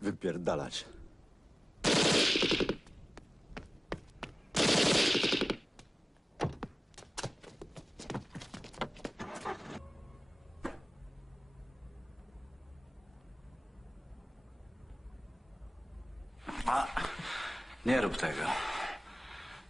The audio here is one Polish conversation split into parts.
wypierdalać. A, nie rób tego.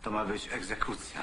To ma być egzekucja.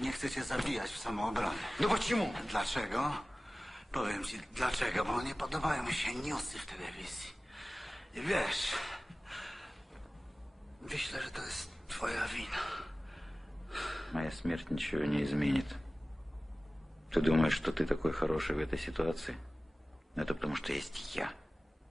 Nie chcę cię zabijać w samoobronie. No bo czemu? Dlaczego? Powiem ci dlaczego, bo nie podobają mi się newsy w telewizji. I wiesz, myślę, że to jest twoja wina. Моя смерть ничего не изменит. Ты думаешь, что ты такой хороший в этой ситуации? Но это потому, что есть я,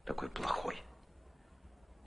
такой плохой.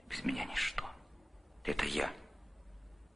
Без меня ничто. Это я.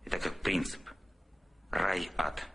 Это как принцип. Рай, ад.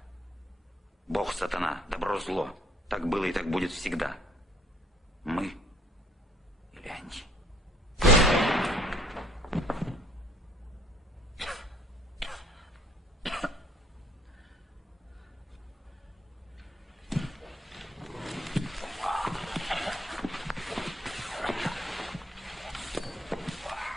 Бог, сатана, добро, зло. Так было и так будет всегда. Мы или они.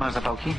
Masz zapałki?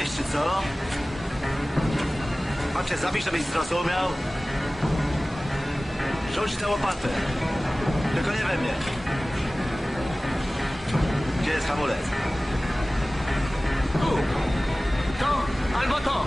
Jesteś, czy co? Mam cię zabić, żebyś zrozumiał? Rzuć tę łopatę. Tylko nie we mnie. Gdzie jest hamulec? Tu! To albo to!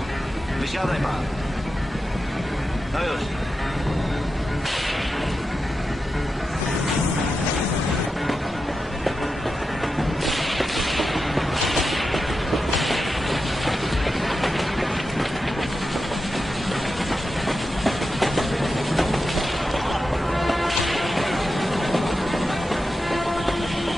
Wysiadaj pan. No już.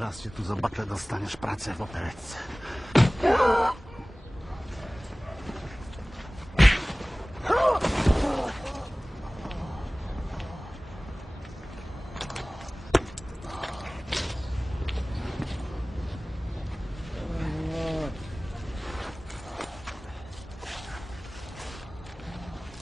Raz cię tu zobaczę, dostaniesz pracę w operetce.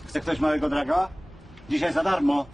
Chce ktoś małego draga? Dzisiaj za darmo.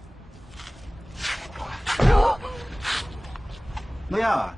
No jak?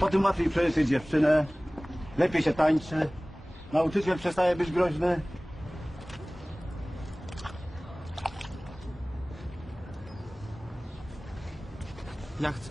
Po tym łatwiej przeżyć dziewczynę, lepiej się tańczy, nauczyciel przestaje być groźny. Ja chcę.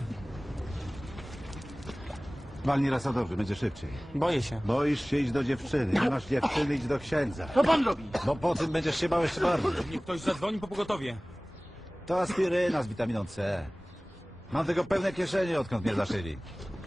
Walnij rasodowy, będzie szybciej. Boję się. Boisz się iść do dziewczyny, nie masz dziewczyny, idź do księdza. Co pan robi? Bo po tym będziesz się bał jeszcze bardziej. Niech ktoś zadzwoni po pogotowie. To aspiryna z witaminą C. Mam tego pełne kieszenie, odkąd mnie zaszyli.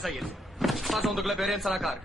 kurwa, bo cię zajedzą. Wsadzą do gleby ręce na kark.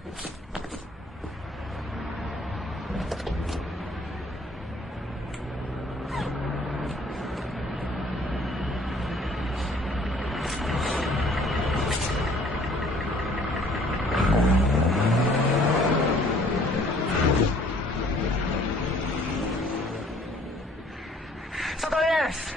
Co to jest?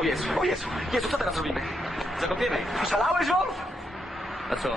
O Jezu, o Jezu, Jezu, co teraz robimy? Zakopiemy. Szalałeś, Wolf? A co?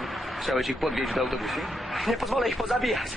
Ich podwieźć do autobusie? Nie pozwolę ich pozabijać.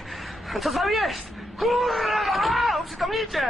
Co z wami jest? Kurwa! Uprzytomnijcie!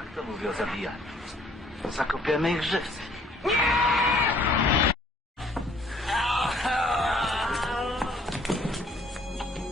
A kto mówi o zabijaniu? Zakopiemy ich żywcem.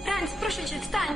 Franz, proszę cię, wstań!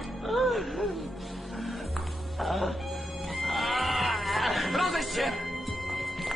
Roześ się!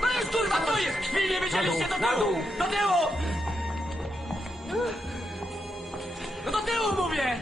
No już kurwa, to jest! Krwi nie wiedzieliście do tyłu! Do tyłu! No do tyłu mówię!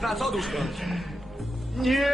Franz, odłóż broń. Nie!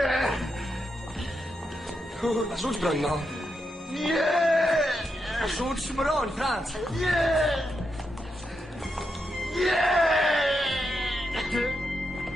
Kurwa, rzuć broń, no. Nie! Rzuć broń, Franz! Nie! Nie!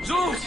Rzuć!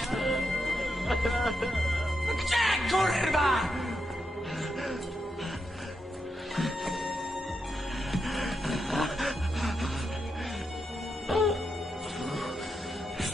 Gdzie, kurwa?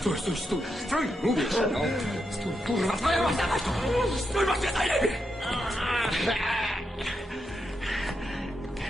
Stój, stój, stój, stój, mówię ci, no. Stój, kurwa, twoja mać, dawaj tu! Stój, bo cię zajebie!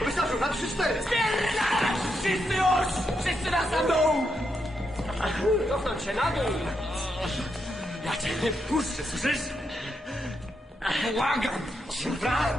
Wystarczy, na trzy, cztery! Spierdalasz! Wszyscy już! Wszyscy na sam dół! Cofnąć się na dół! Ja cię nie wpuszczę, słyszysz? Błagam cię, brat!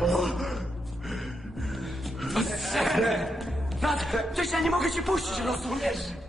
Strzelę! Brat, przecież ja nie mogę cię puścić, rozumiesz?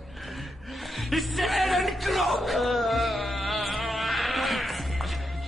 Jeszcze jeden krok!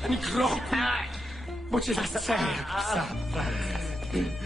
Ani krok! Bo cię zastrzelę, psa.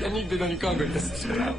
Ja nigdy do nikogo nie strzelam.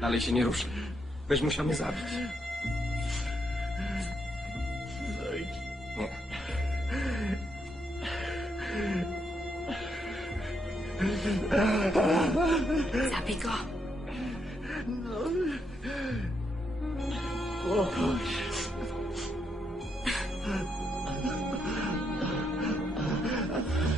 Dalej się nie ruszy. Weź musiał mnie zabić. Zabij go.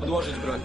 Odłożyć broń.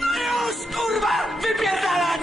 No już, kurwa! Wypierdalać!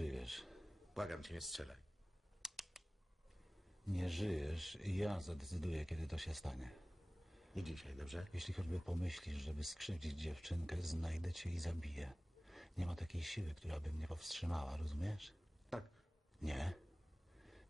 Żyjesz. Błagam cię, nie strzelaj. Nie żyjesz i ja zadecyduję, kiedy to się stanie. Nie dzisiaj, dobrze? Jeśli choćby pomyślisz, żeby skrzywdzić dziewczynkę, znajdę cię i zabiję. Nie ma takiej siły, która by mnie powstrzymała, rozumiesz? Tak. Nie?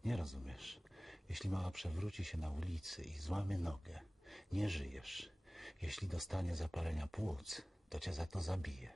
Nie rozumiesz. Jeśli mała przewróci się na ulicy i złamie nogę, nie żyjesz. Jeśli dostanie zapalenia płuc, to cię za to zabije.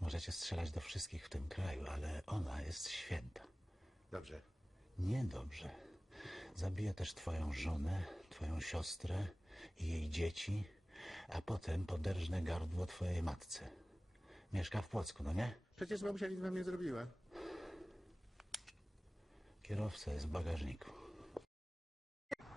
Możecie strzelać do wszystkich w tym kraju, ale ona jest święta. Dobrze. Niedobrze. Zabije też twoją żonę, twoją siostrę i jej dzieci, a potem poderżnę gardło twojej matce. Mieszka w Płocku, no nie? Przecież mamusia nic wam nie zrobiła. Kierowca jest w bagażniku.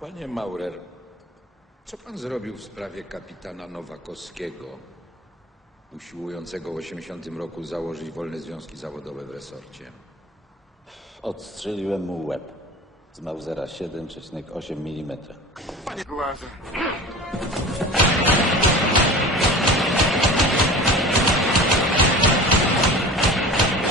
Panie Maurer, co pan zrobił w sprawie kapitana Nowakowskiego, usiłującego w 80 roku założyć wolne związki zawodowe w resorcie? Odstrzeliłem mu łeb z Mausera 7,8 mm. Panie Gułaże.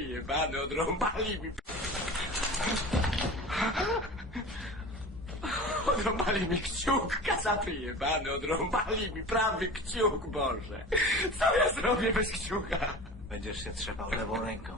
Jebany, odrąbali mi... Odrąbali mi kciuk, kazapy jebany, odrąbali mi prawy kciuk, Boże. Co ja zrobię bez kciuka? będziesz się trzepał lewą ręką.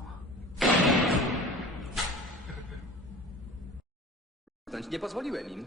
Nie pozwoliłem im.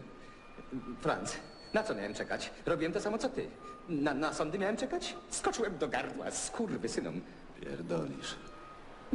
Franz, na co miałem czekać? Robiłem to samo co ty. Na, na sądy miałem czekać? Skoczyłem do gardła, skurwy synom. Pierdolisz.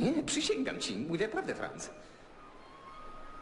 Nie, przysięgam ci, mówię prawdę, Franz.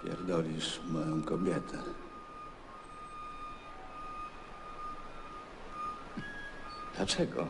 Pierdolisz moją kobietę. Dlaczego?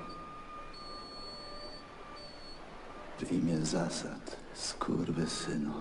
W imię zasad, skurwysynu.